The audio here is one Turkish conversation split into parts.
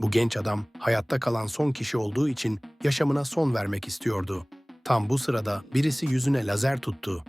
Bu genç adam hayatta kalan son kişi olduğu için yaşamına son vermek istiyordu. Tam bu sırada birisi yüzüne lazer tuttu.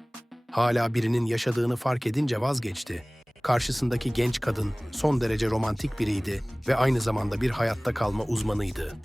Hala birinin yaşadığını fark edince vazgeçti. Karşısındaki genç kadın son derece romantik biriydi ve aynı zamanda bir hayatta kalma uzmanıydı.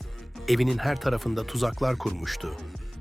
Evinin her tarafında tuzaklar kurmuştu.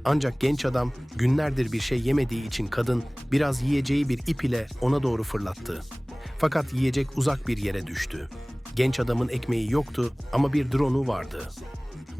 Ancak genç adam günlerdir bir şey yemediği için kadın biraz yiyeceği bir ip ile ona doğru fırlattı. Fakat yiyecek uzak bir yere düştü. Genç adamın ekmeği yoktu ama bir drone'u vardı.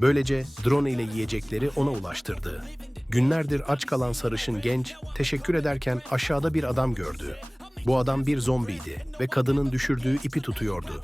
Böylece drone ile yiyecekleri ona ulaştırdı. Günlerdir aç kalan sarışın genç teşekkür ederken aşağıda bir adam gördü. Bu adam bir zombiydi ve kadının düşürdüğü ipi tutuyordu.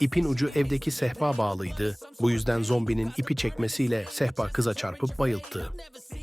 İpin ucu evdeki sehpa bağlıydı. Bu yüzden zombinin ipi çekmesiyle sehpa kıza çarpıp bayılttı.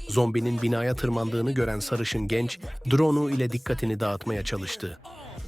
Zombinin binaya tırmandığını gören sarışın genç drone'u ile dikkatini dağıtmaya çalıştı.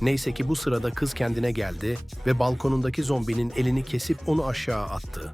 Neyse ki bu sırada kız kendine geldi ve balkonundaki zombinin elini kesip onu aşağı attı.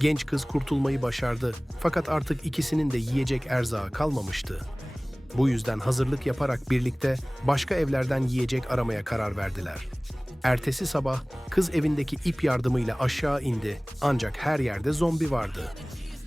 Genç kız kurtulmayı başardı fakat artık ikisinin de yiyecek erzağı kalmamıştı. Bu yüzden hazırlık yaparak birlikte başka evlerden yiyecek aramaya karar verdiler. Ertesi sabah kız evindeki ip yardımıyla aşağı indi ancak her yerde zombi vardı.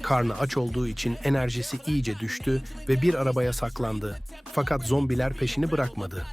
Karnı aç olduğu için enerjisi iyice düştü ve bir arabaya saklandı. Fakat zombiler peşini bırakmadı.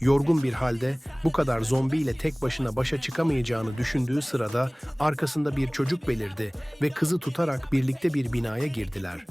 Yorgun bir halde bu kadar zombiyle tek başına başa çıkamayacağını düşündüğü sırada arkasında bir çocuk belirdi ve kızı tutarak birlikte bir binaya girdiler.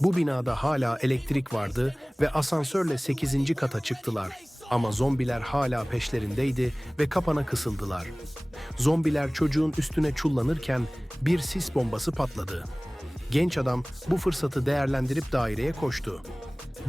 Bu binada hala elektrik vardı ve asansörle 8. kata çıktılar. Ama zombiler hala peşlerindeydi ve kapana kısıldılar. Zombiler çocuğun üstüne çullanırken bir sis bombası patladı. Genç adam bu fırsatı değerlendirip daireye koştu.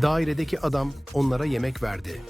Dairedeki adam onlara yemek verdi.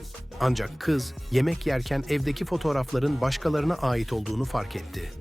Ancak kız yemek yerken evdeki fotoğrafların başkalarına ait olduğunu fark etti.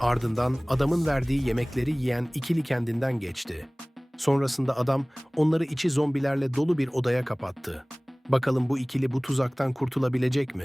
Ardından adamın verdiği yemekleri yiyen ikili kendinden geçti. Sonrasında adam onları içi zombilerle dolu bir odaya kapattı. Bakalım bu ikili bu tuzaktan kurtulabilecek mi?